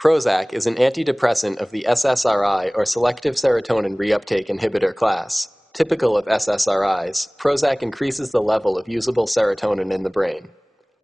Prozac is an antidepressant of the SSRI or selective serotonin reuptake inhibitor class. Typical of SSRIs, Prozac increases the level of usable serotonin in the brain.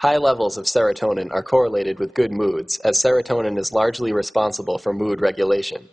High levels of serotonin are correlated with good moods, as serotonin is largely responsible for mood regulation.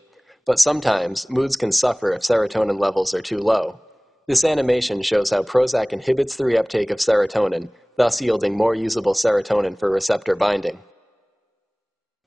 But sometimes, moods can suffer if serotonin levels are too low. This animation shows how Prozac inhibits the reuptake of serotonin, thus yielding more usable serotonin for receptor binding.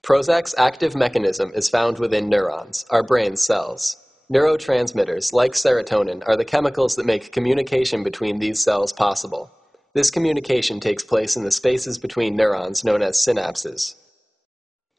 Prozac's active mechanism is found within neurons, our brain's cells. Neurotransmitters, like serotonin, are the chemicals that make communication between these cells possible. This communication takes place in the spaces between neurons known as synapses.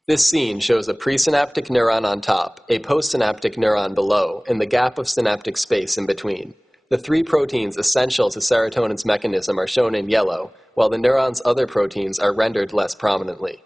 This scene shows a presynaptic neuron on top, a postsynaptic neuron below, and the gap of synaptic space in between. The three proteins essential to serotonin's mechanism are shown in yellow, while the neuron's other proteins are rendered less prominently.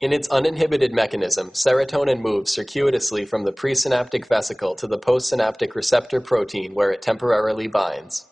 In its uninhibited mechanism, serotonin moves circuitously from the presynaptic vesicle to the postsynaptic receptor protein where it temporarily binds.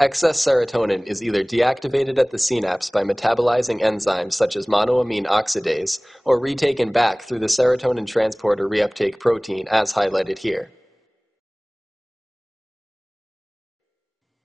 Excess serotonin is either deactivated at the synapse by metabolizing enzymes such as monoamine oxidase or retaken back through the serotonin transporter reuptake protein as highlighted here.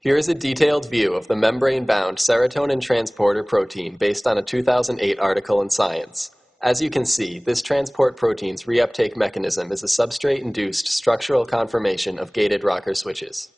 Here is a detailed view of the membrane-bound serotonin transporter protein based on a 2008 article in Science. As you can see, this transport protein's reuptake mechanism is a substrate-induced structural conformation of gated rocker switches.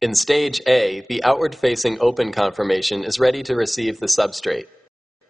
In stage A, the outward-facing open conformation is ready to receive the substrate.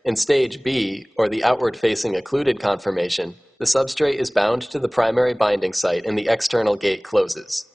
In stage B, or the outward-facing occluded conformation, the substrate is bound to the primary binding site and the external gate closes.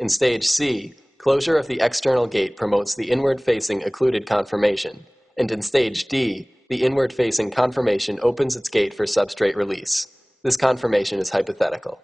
In stage C, Closure of the external gate promotes the inward-facing occluded conformation, and in stage D, the inward-facing conformation opens its gate for substrate release. This conformation is hypothetical.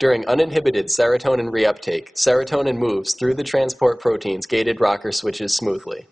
During uninhibited serotonin reuptake, serotonin moves through the transport protein's gated rocker switches smoothly.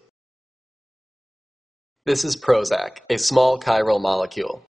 This is Prozac, a small chiral molecule.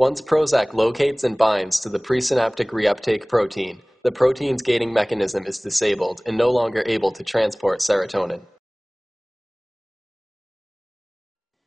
Once Prozac locates and binds to the presynaptic reuptake protein, the protein's gating mechanism is disabled and no longer able to transport serotonin.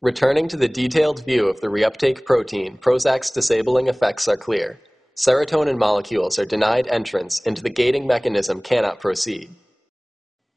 Returning to the detailed view of the reuptake protein, Prozac's disabling effects are clear. Serotonin molecules are denied entrance and the gating mechanism cannot proceed.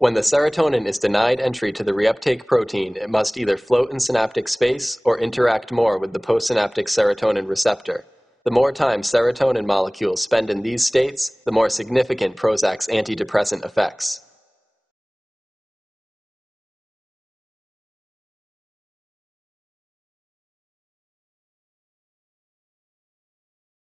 When the serotonin is denied entry to the reuptake protein, it must either float in synaptic space or interact more with the postsynaptic serotonin receptor. The more time serotonin molecules spend in these states, the more significant Prozac's antidepressant effects.